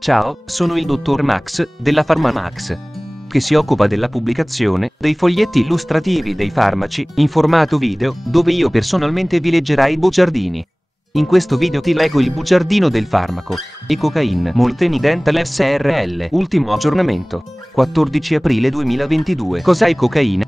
Ciao, sono il dottor Max, della PharmaMax, che si occupa della pubblicazione dei foglietti illustrativi dei farmaci, in formato video, dove io personalmente vi leggerai i bugiardini. In questo video ti leggo il bugiardino del farmaco. E cocaine Molteni Dental SRL. Ultimo aggiornamento. 14 aprile 2022. Cos'è cocaina?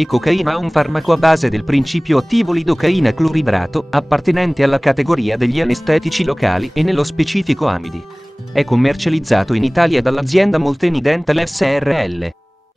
E cocaina un farmaco a base del principio attivo lidocaina cloridrato, appartenente alla categoria degli anestetici locali e nello specifico amidi. È commercializzato in Italia dall'azienda Molteni Dental SRL.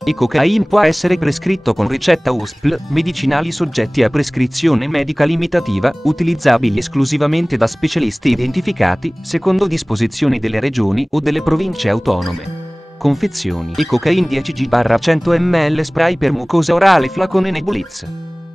E cocaine può essere prescritto con ricetta USPL, medicinali soggetti a prescrizione medica limitativa, utilizzabili esclusivamente da specialisti identificati, secondo disposizioni delle regioni o delle province autonome confezioni e cocaine 10G-100 ml spray per mucosa orale flacone Nebuliz.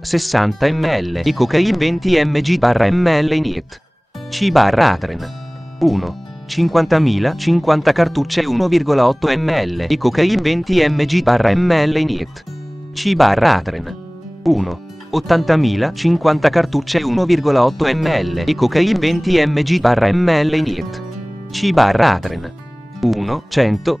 60 ml e cocaine 20 mg-ml in it. C-Atren. 1. 50.000 50 cartucce 1,8 ml e cocaine 20 mg-ml in it. C-Atren. 1. 80.000 50 cartucce 1,8 ml e cocaine 20 mg-ml in it. C-Atren. 1 100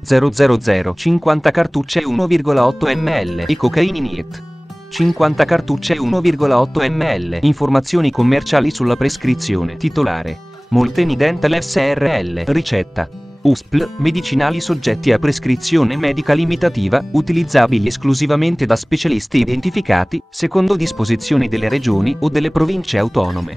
000 50 cartucce 1,8 ml e cocaine in it. 50 cartucce 1,8 ml. Informazioni commerciali sulla prescrizione. Titolare. Molteni Dental SRL. Ricetta. USPL, medicinali soggetti a prescrizione medica limitativa, utilizzabili esclusivamente da specialisti identificati, secondo disposizioni delle regioni o delle province autonome.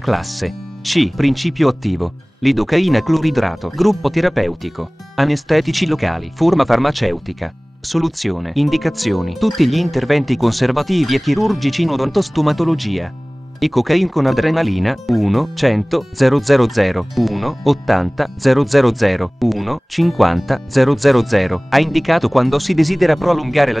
Classe C. Principio attivo. Lidocaina cloridrato. Gruppo terapeutico. Anestetici locali. Forma farmaceutica. Soluzione. Indicazioni. Tutti gli interventi conservativi e chirurgici in odontostomatologia. E cocaine con adrenalina 1 100 000 1 80 000 1 50 000 ha indicato quando si desidera prolungare la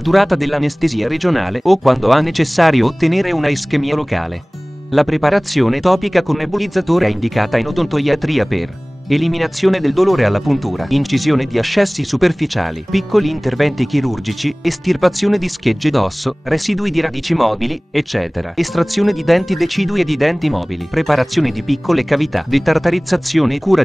durata dell'anestesia regionale o quando è necessario ottenere una ischemia locale. La preparazione topica con nebulizzatore è indicata in odontoiatria per eliminazione del dolore alla puntura, incisione di ascessi superficiali, piccoli interventi chirurgici, estirpazione di schegge d'osso, residui di radici mobili, eccetera, estrazione di denti decidui e di denti mobili, preparazione di piccole cavità, detartarizzazione e cura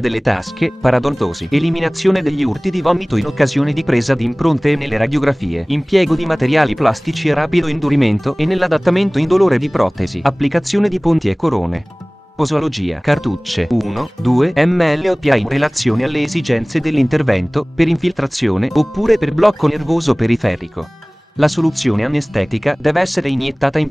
delle tasche, paradontosi, eliminazione degli urti di vomito in occasione di presa di impronte e nelle radiografie, impiego di materiali plastici e rapido indurimento e nell'adattamento indolore di protesi, applicazione di ponti e corone. Posologia cartucce 1, 2 ml OPA in relazione alle esigenze dell'intervento, per infiltrazione oppure per blocco nervoso periferico. La soluzione anestetica deve essere iniettata in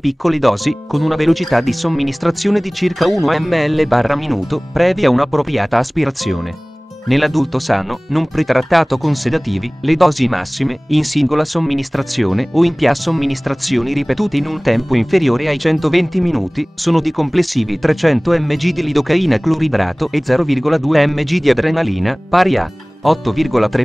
piccole dosi, con una velocità di somministrazione di circa 1 ml barra minuto, previa un'appropriata aspirazione. Nell'adulto sano, non pretrattato con sedativi, le dosi massime, in singola somministrazione o in PA somministrazioni ripetute in un tempo inferiore ai 120 minuti, sono di complessivi 300 mg di lidocaina cloridrato e 0,2 mg di adrenalina, pari a 8,3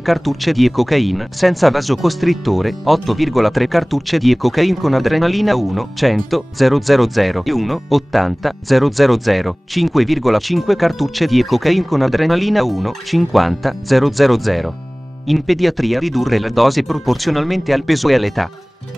cartucce di cocaine senza vasocostrittore, 8,3 cartucce di cocaine con adrenalina 1, 100, 000 e 1, 80, 000, 5,5 cartucce di cocaine con adrenalina 1, 50, 000. In pediatria ridurre la dose proporzionalmente al peso e all'età.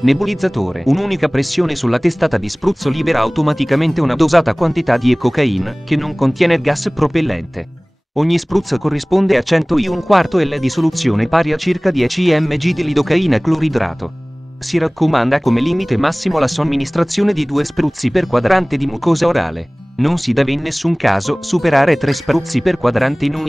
Nebulizzatore. Un'unica pressione sulla testata di spruzzo libera automaticamente una dosata quantità di cocaine, che non contiene gas propellente. Ogni spruzzo corrisponde a 100 I un quarto L di soluzione pari a circa 10 mg di lidocaina cloridrato. Si raccomanda come limite massimo la somministrazione di due spruzzi per quadrante di mucosa orale. Non si deve in nessun caso superare 3 spruzzi per quadrante in un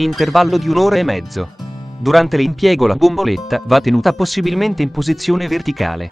intervallo di un'ora e mezzo. Durante l'impiego la bomboletta va tenuta possibilmente in posizione verticale.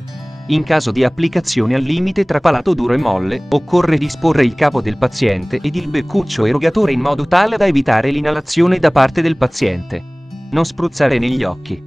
In caso di applicazione al limite tra palato duro e molle, occorre disporre il capo del paziente ed il beccuccio erogatore in modo tale da evitare l'inalazione da parte del paziente. Non spruzzare negli occhi.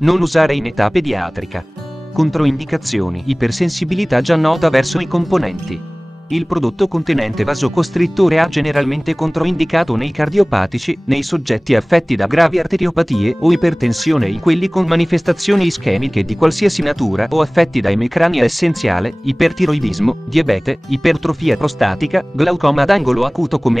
Non usare in età pediatrica. Controindicazioni. Ipersensibilità già nota verso i componenti. Il prodotto contenente vasocostrittore ha generalmente controindicato nei cardiopatici, nei soggetti affetti da gravi arteriopatie o ipertensione e in quelli con manifestazioni ischemiche di qualsiasi natura o affetti da emicrania essenziale, ipertiroidismo, diabete, ipertrofia prostatica, glaucoma ad angolo acuto come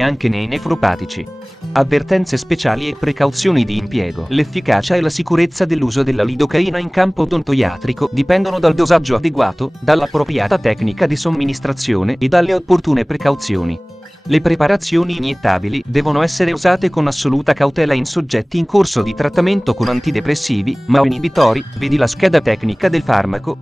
anche nei nefropatici. Avvertenze speciali e precauzioni di impiego. L'efficacia e la sicurezza dell'uso della lidocaina in campo odontoiatrico dipendono dal dosaggio adeguato, dall'appropriata tecnica di somministrazione e dalle opportune precauzioni. Le preparazioni iniettabili devono essere usate con assoluta cautela in soggetti in corso di trattamento con antidepressivi, ma inibitori, vedi la scheda tecnica del farmaco,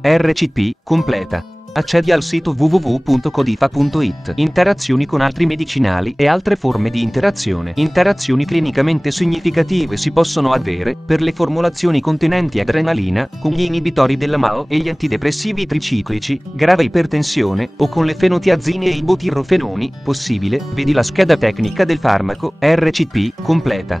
RCP, completa. Accedi al sito www.codifa.it. Interazioni con altri medicinali e altre forme di interazione. Interazioni clinicamente significative si possono avere per le formulazioni contenenti adrenalina, con gli inibitori della MAO e gli antidepressivi triciclici, grave ipertensione, o con le fenotiazine e i butirrofenoni, possibile, vedi la scheda tecnica del farmaco, RCP, completa.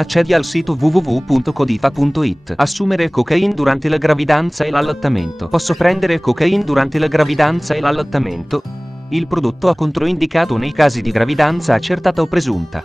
Accedi al sito www.codifa.it. Assumere cocaine durante la gravidanza e l'allattamento. Posso prendere cocaine durante la gravidanza e l'allattamento? Il prodotto ha controindicato nei casi di gravidanza accertata o presunta.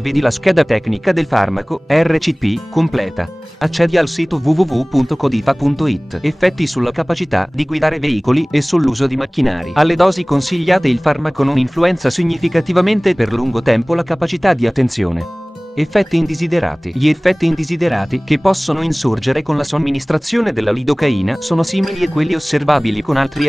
Vedi la scheda tecnica del farmaco, RCP, completa. Accedi al sito www.codifa.it. Effetti sulla capacità di guidare veicoli e sull'uso di macchinari. Alle dosi consigliate il farmaco non influenza significativamente per lungo tempo la capacità di attenzione. Effetti indesiderati. Gli effetti indesiderati che possono insorgere con la somministrazione della lidocaina sono simili a quelli osservabili con altri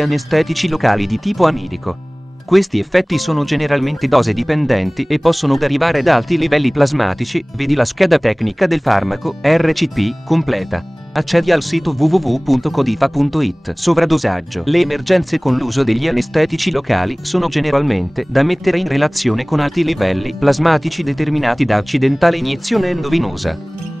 anestetici locali di tipo amidico. Questi effetti sono generalmente dose dipendenti e possono derivare da alti livelli plasmatici, vedi la scheda tecnica del farmaco, RCP, completa. Accedi al sito www.codifa.it. Sovradosaggio. Le emergenze con l'uso degli anestetici locali sono generalmente da mettere in relazione con alti livelli plasmatici determinati da accidentale iniezione endovenosa.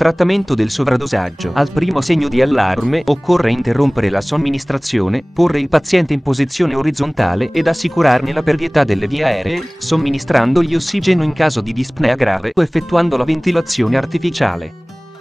Trattamento del sovradosaggio. Al primo segno di allarme occorre interrompere la somministrazione, porre il paziente in posizione orizzontale ed assicurarne la pervietà delle vie aeree, somministrandogli ossigeno in caso di dispnea grave o effettuando la ventilazione artificiale.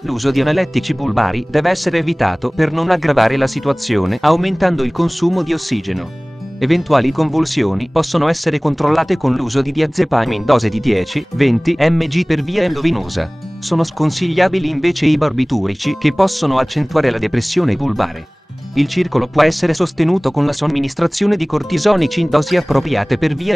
L'uso di analettici bulbari deve essere evitato per non aggravare la situazione aumentando il consumo di ossigeno. Eventuali convulsioni possono essere controllate con l'uso di diazepam in dose di 10-20 mg per via endovenosa. Sono sconsigliabili invece i barbiturici che possono accentuare la depressione bulbare. Il circolo può essere sostenuto con la somministrazione di cortisonici in dosi appropriate per via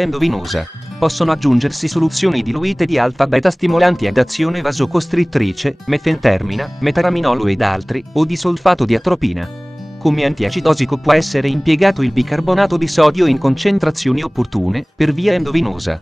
endovenosa. Possono aggiungersi soluzioni diluite di alfa-beta stimolanti ad azione vasocostrittrice, mefentermina, metaraminolo ed altri, o di solfato di atropina. Come antiacidosico può essere impiegato il bicarbonato di sodio in concentrazioni opportune, per via endovenosa.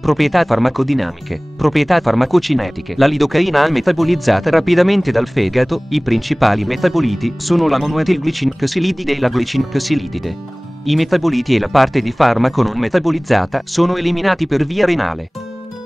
Proprietà farmacodinamiche. Proprietà farmacocinetiche. La lidocaina è metabolizzata rapidamente dal fegato, i principali metaboliti sono la monoetilglicinxilidide e la glicinxilidide. I metaboliti e la parte di farmaco non metabolizzata sono eliminati per via renale.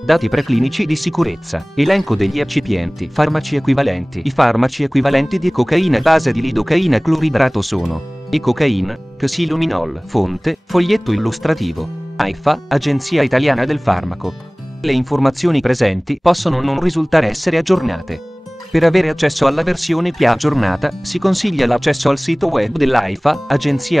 Dati preclinici di sicurezza. Elenco degli eccipienti. Farmaci equivalenti. I farmaci equivalenti di cocaina base di lidocaina cloridrato sono Ecocaine, Xylominol. Fonte, foglietto illustrativo. AIFA, Agenzia Italiana del Farmaco. Le informazioni presenti possono non risultare essere aggiornate. Per avere accesso alla versione più aggiornata, si consiglia l'accesso al sito web dell'AIFA, Agenzia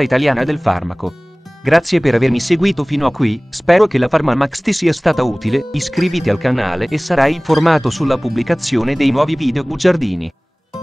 Italiana del Farmaco. Grazie per avermi seguito fino a qui, spero che la PharmaMax ti sia stata utile, iscriviti al canale e sarai informato sulla pubblicazione dei nuovi video bugiardini.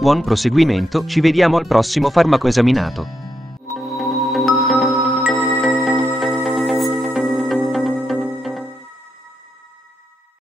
Buon proseguimento, ci vediamo al prossimo farmaco esaminato.